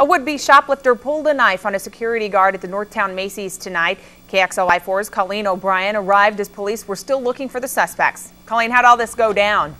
A would-be shoplifter pulled a knife on a security guard at the Northtown Macy's tonight. KXLY4's Colleen O'Brien arrived as police were still looking for the suspects. Colleen, how'd all this go down?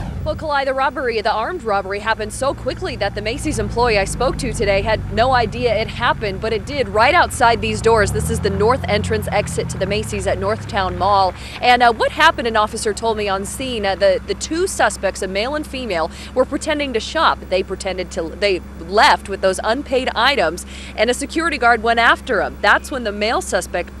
Well, Kalai, the robbery, the armed robbery happened so quickly that the Macy's employee I spoke to today had no idea it happened, but it did right outside these doors. This is the north entrance exit to the Macy's at Northtown Mall. And uh, what happened, an officer told me on scene, uh, the, the two suspects, a male and female, were pretending to shop. They pretended to, they left with those unpaid items, and a security guard went after them. That's when the male suspect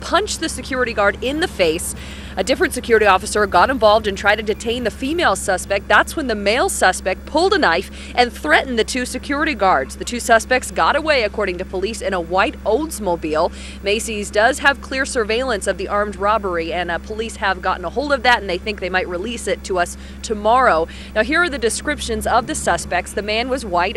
punched the security guard in the face. A different security officer got involved and tried to detain the female suspect. That's when the male suspect pulled a knife and threatened the two security guards. The two suspects got away, according to police, in a white Oldsmobile. Macy's does have clear surveillance of the armed robbery, and uh, police have gotten a hold of that, and they think they might release it to us tomorrow. Now, here are the descriptions of the suspects. The man was white,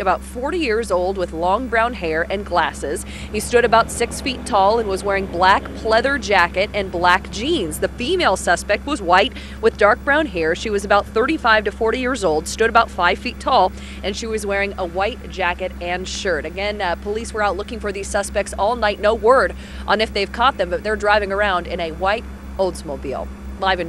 about 40 years old, with long brown hair and glasses. He stood about six feet tall and was wearing black pleather jacket and black jeans. The female suspect was white with dark brown hair. She was about 35 to 40 years old, stood about five feet tall, and she was wearing a white jacket and shirt. Again, uh, police were out looking for these suspects all night. No word on if they've caught them, but they're driving around in a white Oldsmobile. Live in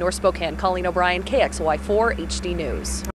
North Spokane, Colleen O'Brien, KXLY4 HD News.